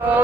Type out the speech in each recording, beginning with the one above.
How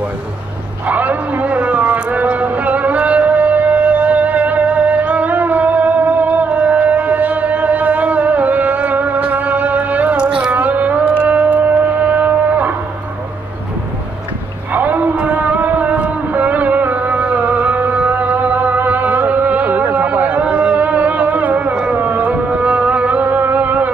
was it?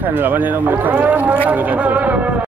看了老半天都没有看过，看过在做。